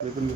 तेवढं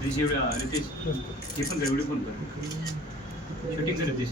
रितेश एवढं रितेश हे पण कर व्हिडिओ पण कर. शूटिंग कर रितेश.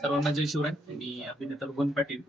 सर्वांना जय शिवराय. मी अभिनेता भुवन पाटील.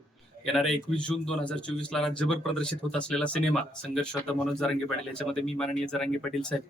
येणाऱ्या एकवीस जून दोन हजार चोवीस ला राज्यभर प्रदर्शित होत असलेला सिनेमा संघर्ष होता मनोज जरांगे पाटील. याच्यामध्ये मी माननीय जरांगे पाटील साहेब.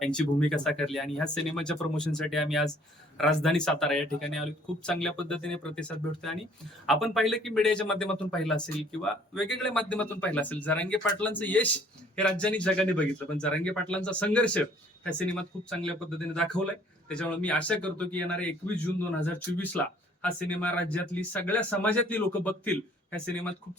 त्यांची भूमिका साकारली आणि ह्या सिनेमाच्या प्रमोशनसाठी आम्ही आज राजधानी सातारा या ठिकाणी आलो. खूप चांगल्या पद्धतीने प्रतिसाद भेटतोय आणि आपण पाहिलं की मीडियाच्या माध्यमातून पाहिलं असेल किंवा वेगवेगळ्या माध्यमातून पाहिलं असेल. जरांगे पाटलांचं यश हे राज्याने जगाने बघितलं पण जरांगे पाटलांचा संघर्ष ह्या सिनेमात खूप चांगल्या पद्धतीने दाखवलाय. त्याच्यामुळे मी आशा करतो की येणाऱ्या एकवीस जून दोन हजार चोवीस ला हा सिनेमा राज्यातली सगळ्या समाजातली लोक बघतील. ह्या सिनेमात खूप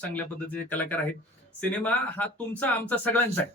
चांगल्या पद्धतीचे कलाकार आहेत. सिनेमा हा तुमचा आमचा सगळ्यांचा आहे.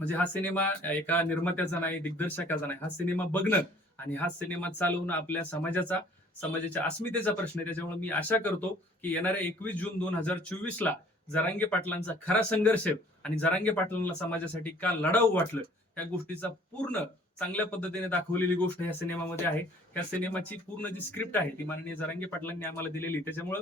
म्हणजे हा सिनेमा एका निर्मात्याचा नाही दिग्दर्शकाचा नाही. हा सिनेमा बघणं आणि हा सिनेमा चालवणं आपल्या समाजाचा समाजाच्या अस्मितेचा प्रश्न आहे. त्याच्यामुळे मी आशा करतो की येणाऱ्या एकवीस जून दोन हजार चोवीस ला जरांगे पाटलांचा खरा संघर्ष आणि जरांगे पाटलांना समाजासाठी का लढाऊ वाटलं या गोष्टीचा पूर्ण चांगल्या पद्धतीने दाखवलेली गोष्ट या सिनेमामध्ये आहे. या सिनेमाची पूर्ण जी स्क्रिप्ट आहे ती माननीय जरांगे पाटलांनी आम्हाला दिलेली त्याच्यामुळे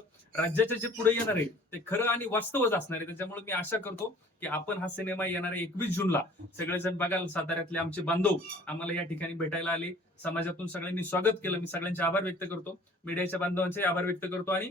राज्याचे जे पुढे येणार आहे ते खरं आणि वास्तवच असणार आहे त्याच्यामुळे मी आशा करतो की आपण हा सिनेमा येणाऱ्या एकवीस जूनला सगळेजण बघाल. साताऱ्यातले आमचे बांधव आम्हाला या ठिकाणी भेटायला आले. समाजातून सगळ्यांनी स्वागत केलं. मी सगळ्यांचे आभार व्यक्त करतो. मीडियाच्या बांधवांचे आभार व्यक्त करतो आणि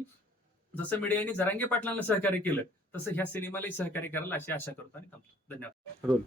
जसं मीडियाने जरांगे पाटलांना सहकार्य केलं तसं ह्या सिनेमालाही सहकार्य करायला अशी आशा करतो आणि थांबतो. धन्यवाद.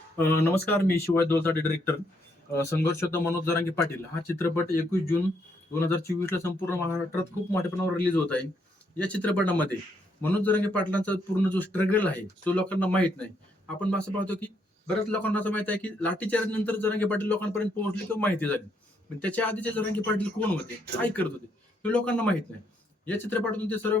नमस्कार मी शिवाय दोलताडे डिरेक्टर संघर्ष मनोज जरांगे पाटील. हा चित्रपट एकवीस जून दोन हजार चोवीस ला संपूर्ण महाराष्ट्रात खूप मोठ्या प्रमाणावर रिलीज होत आहे. या चित्रपटामध्ये मनोज जरांगे पाटलांचा पूर्ण जो स्ट्रगल आहे तो लोकांना माहीत नाही. आपण असं पाहतो की बऱ्याच लोकांना असं माहीत आहे की लाठीचार्ज नंतर जरांगे पाटील लोकांपर्यंत पोहोचली किंवा माहिती झाली. पण त्याच्या आधीचे जरांगे पाटील कोण होते? काय करत होते? हे लोकांना माहीत नाही. या चित्रपटातून ते सर्व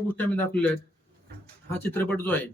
गोष्टी आम्ही दाखवल्या आहेत. हा चित्रपट जो आहे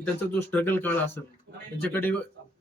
त्यांचा जो स्ट्रगल काळ असेल त्यांच्याकडे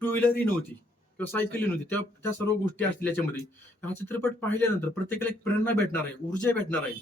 टू व्हीलरही नव्हती. किंवा सायकलही नव्हती. त्या त्या सर्व गोष्टी असतील याच्यामध्ये. हा चित्रपट पाहिल्यानंतर प्रत्येकाला एक प्रेरणा भेटणार आहे ऊर्जा भेटणार आहे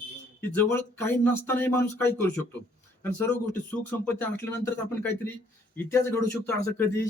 की जवळ काही नसतानाही माणूस काही करू शकतो. कारण सर्व गोष्टी सुख संपत्ती असल्यानंतरच आपण काहीतरी इतिहास घडू शकतो असं कधी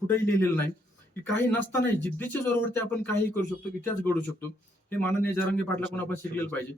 कुठेही लिहिलेलं नाही. की काही नसतानाही जिद्दीच्या जोरावरती आपण काही करू शकतो इतिहास घडू शकतो. हे माननीय जरांगे पाटलाकडून आपण शिकलेलं पाहिजे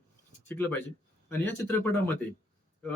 शिकलं पाहिजे. आणि या चित्रपटामध्ये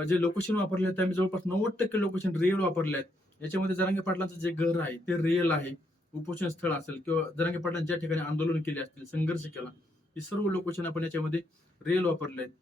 जे लोकेशन वापरले आहेत त्यामध्ये जवळपास नव्वद टक्के लोकेशन रिअल वापरले आहेत. याच्यामध्ये जरांगे पाटलांचं जे घर आहे ते रिअल आहे. उपोषण स्थळ असेल किंवा जरांगे पाटलांनी ज्या ठिकाणी आंदोलन केले असतील संघर्ष केला हे सर्व लोकेशन आपण याच्यामध्ये रिअल वापरले आहेत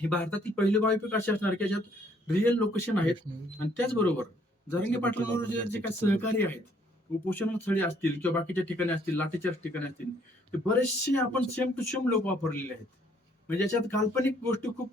ही भारतातील पहिले बायोपिक अशी असणार की याच्यात रिअल लोकेशन आहेत. आणि त्याचबरोबर जरांगे पाटलांवर जे जे काही सहकारी आहेत उपोषण स्थळी असतील किंवा बाकीच्या ठिकाणी असतील लाठीच्या ठिकाणी असतील ते बरेचसे आपण सेम टू सेम लोक वापरलेले आहेत. म्हणजे याच्यात काल्पनिक गोष्टी खूप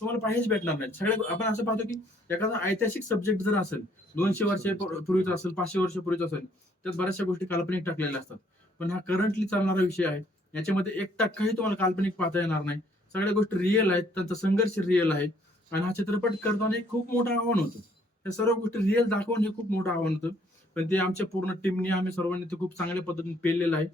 तुम्हाला पाहिजे भेटणार नाही सगळ्या आपण असं पाहतो की एखादा ऐतिहासिक सब्जेक्ट जर असेल दोनशे वर्ष पूर्वीचा असेल पाचशे वर्ष पूर्वीचा असेल त्यात बऱ्याचशा गोष्टी काल्पनिक टाकलेल्या असतात. पण हा करंटली चालणारा विषय आहे. याच्यामध्ये एक टक्काही तुम्हाला काल्पनिक पाहता येणार नाही. सगळ्या गोष्टी रिअल आहेत त्यांचा संघर्ष रिअल आहे. आणि हा चित्रपट करताना एक खूप मोठं आव्हान होतं. त्या सर्व गोष्टी रिअल दाखवून हे खूप मोठं आव्हान होतं. पण ते आमच्या पूर्ण टीमने आम्ही सर्वांनी ते खूप चांगल्या पद्धतीने पेललेला आहे.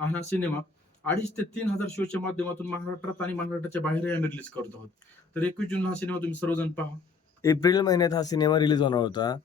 आणि हा सिनेमा अडीच ते तीन हजार शोच्या माध्यमातून महाराष्ट्रात आणि महाराष्ट्राच्या बाहेरही आम्ही रिलीज करत आहोत. तर एकवीस जून हा सिनेमा तुम्ही सर्वजण पहा. एप्रिल महिन्यात हा सिनेमा रिलीज होणार होता.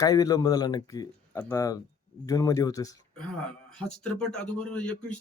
काय विलंब झाला नक्की? आता जून मध्ये होतोस हा हा चित्रपट अगोदर एकवीस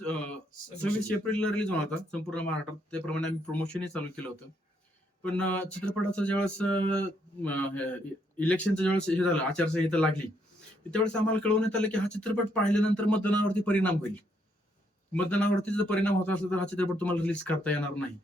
सव्वीस एप्रिलला रिलीज होणार होता संपूर्ण महाराष्ट्रात. त्याप्रमाणे आम्ही प्रमोशनही चालू केलं होतं. पण चित्रपटाचं ज्यावेळेस इलेक्शनचं ज्यावेळेस हे झालं आचारसंहिता लागली त्यावेळेस आम्हाला कळवण्यात आलं की हा चित्रपट पाहिल्यानंतर मतदानावरती परिणाम होईल. मतदानावरती जर परिणाम होत असेल तर हा चित्रपट तुम्हाला रिलीज करता येणार नाही.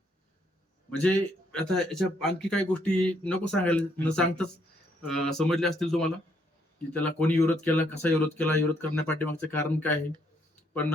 म्हणजे आता याच्या आणखी काही गोष्टी नको सांगायला न सांगताच समजल्या असतील तुम्हाला की त्याला कोणी विरोध केला कसा विरोध केला विरोध करण्यापाठीमागचं कारण काय आहे. पण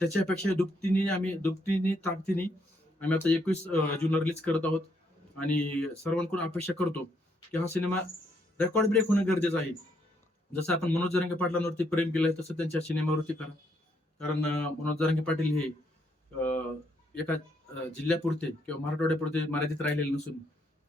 त्याच्यापेक्षा दुपटीने आम्ही दुपटीने ताकदीने आम्ही आता एकवीस जून रिलीज करत आहोत. आणि सर्वांकडून अपेक्षा करतो की हा सिनेमा रेकॉर्ड ब्रेक होणं गरजेचं आहे. जसं आपण मनोज जरांगे पाटलांवरती प्रेम केलंय तसं त्यांच्या सिनेमावरती करा. कारण मनोज जरांगे पाटील हे अं, एका जिल्ह्यापुरते किंवा मराठवाड्यापुरते मर्यादित राहिलेले नसून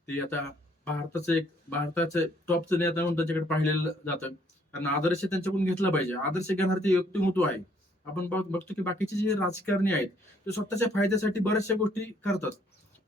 ते आता भारताचं एक भारताचं टॉपचं नेता म्हणून त्यांच्याकडे पाहिलेलं जातं. कारण आदर्श त्यांच्याकडून घेतला पाहिजे. आदर्श घेणार ते व्यक्तिमत्व आहे. आपण बघतो की बाकीचे जे राजकारणी आहेत ते स्वतःच्या फायद्यासाठी बऱ्याचशा गोष्टी करतात.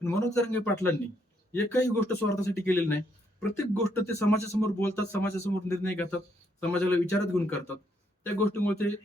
पण मनोज तरंगे पाटलांनी एकही गोष्ट स्वार्थासाठी केलेली नाही. प्रत्येक गोष्ट ते समाजासमोर बोलतात समाजासमोर निर्णय घेतात समाजाला विचारात घेऊन करतात. त्या गोष्टीमुळे ते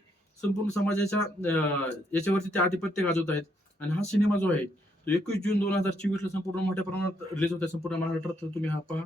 संपूर्ण समाजाच्या अं, याच्यावरती ते आधिपत्य गाजवत आहेत. आणि हा सिनेमा जो आहे तो एकवीस जून दोन हजार चोवीस ला संपूर्ण मोठ्या प्रमाणात रिलीज होत आहे. संपूर्ण महाराष्ट्रात तर तुम्ही हा पहा.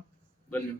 धन्यवाद.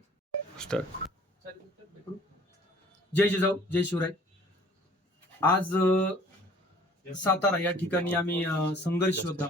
जय जिजाऊ जय शिवराय. आज सातारा या ठिकाणी आम्ही संघर्ष योद्धा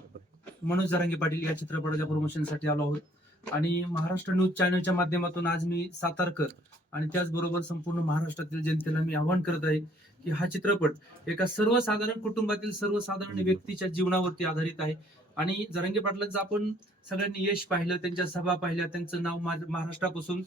मनोज जरांगे पाटील या चित्रपटाच्या प्रमोशनसाठी आलो आहोत. आणि महाराष्ट्र न्यूज चॅनलच्या माध्यमातून आज मी सातारकर आणि त्याचबरोबर संपूर्ण महाराष्ट्रातील जनतेला मी आवाहन करत आहे की हा चित्रपट एका सर्वसाधारण कुटुंबातील सर्वसाधारण व्यक्तीच्या जीवनावरती आधारित आहे. आणि जरांगे पाटलांचं आपण सगळ्यांनी यश पाहिलं त्यांच्या सभा पाहिल्या त्यांचं नाव महाराष्ट्रापासून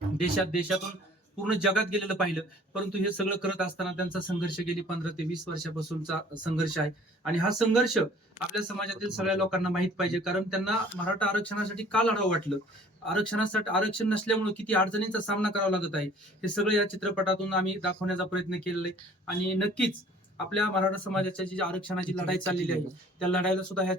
देशात देशातून पूर्ण जगात गेलेलं पाहिलं. परंतु हे सगळं करत असताना त्यांचा संघर्ष गेली पंधरा ते वीस वर्षापासूनचा संघर्ष आहे. आणि हा संघर्ष आपल्या समाजातील सगळ्या लोकांना माहीत पाहिजे. कारण त्यांना मराठा आरक्षणासाठी का लढावं वाटलं? आरक्षणासाठी आरक्षण नसल्यामुळे किती अडचणींचा सामना करावा लागत आहे. हे सगळं या चित्रपटातून आम्ही दाखवण्याचा प्रयत्न केलेला आहे. आणि नक्कीच आपल्या मराठा समाजाच्या जी आरक्षणाची लढाई चाललेली आहे त्या लढाईला सुद्धा ह्या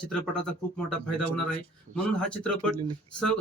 चित्रपटाचा खूप मोठा फायदा होणार आहे. म्हणून हा चित्रपट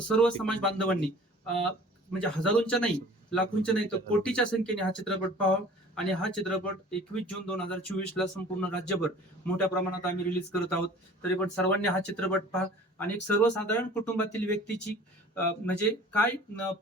सर्व समाज बांधवांनी म्हणजे हजारोंच्या नाही लाखोंच्या नाही तर कोटीच्या संख्येने हा चित्रपट पाहावा. आणि हा चित्रपट एकवीस जून दोन हजार चोवीस ला संपूर्ण राज्यभर मोठ्या प्रमाणात आम्ही रिलीज करत आहोत. तरी पण सर्वांनी हा चित्रपट पहा. आणि एक सर्वसाधारण कुटुंबातील व्यक्तीची म्हणजे काय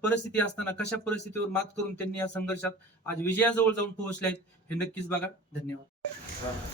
परिस्थिती असताना कशा परिस्थितीवर मात करून त्यांनी या संघर्षात आज विजयाजवळ जाऊन पोहोचले आहेत हे नक्कीच बघा. धन्यवाद.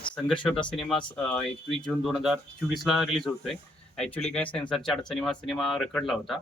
संघर्ष होता सिनेमा एकवीस जून दोन हजार चोवीस ला रिलीज होतोय. ऍक्च्युली काय सेन्सरच्या अडचणी हा सिनेमा रखडला होता.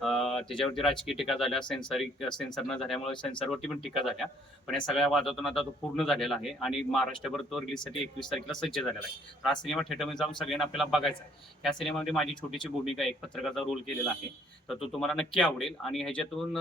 त्याच्यावरती राजकीय टीका झाल्या सेन्सरी सेन्सर न झाल्यामुळे सेन्सरवरती पण टीका झाल्या. पण या सगळ्या वादातून आता तो पूर्ण झालेला आहे आणि महाराष्ट्रभर तो रिलीजसाठी एकवीस तारखेला सज्ज झालेला आहे. तर हा सिनेमा थिएटरमध्ये जाऊन सगळ्यांना आपल्याला बघायचा आहे. या सिनेमामध्ये माझी छोटीशी भूमिका एक पत्रकाराचा रोल केलेला आहे. तर तो तुम्हाला नक्की आवडेल आणि ह्याच्यातून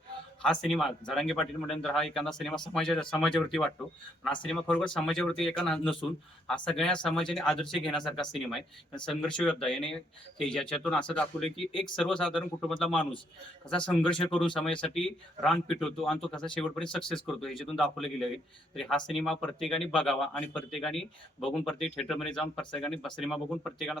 हा सिनेमा जरांगे पाटील म्हटल्यानंतर हा एखादा सिनेमा समाजा समाजावरती वाटतो. पण हा सिनेमा खरोखर समाजावरती एका ना- नसून हा सगळ्या समाजाने आदर्श घेण्यासारखा सिनेमा आहे. संघर्ष योद्धा याने हे असं दाखवलं की एक सर्वसाधारण कुटुंबातला माणूस कसा संघर्ष करून समाजासाठी रान पिटवतो आणि तो कसा शेवटपर्यंत सक्सेस करतो ह्याच्यातून दाखवलं गेलं आहे तरी हा सिनेमा प्रत्येकाने बघावा आणि प्रत्येकाने बघून प्रत्येक थिएटरमध्ये जाऊन प्रत्येकाने सिनेमा बघून प्रत्येकाला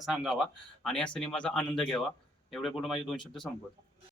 सांगावा आणि या सिनेमाचा आनंद घ्यावा. एवढे बोलून माझे दोन शब्द संपवतो.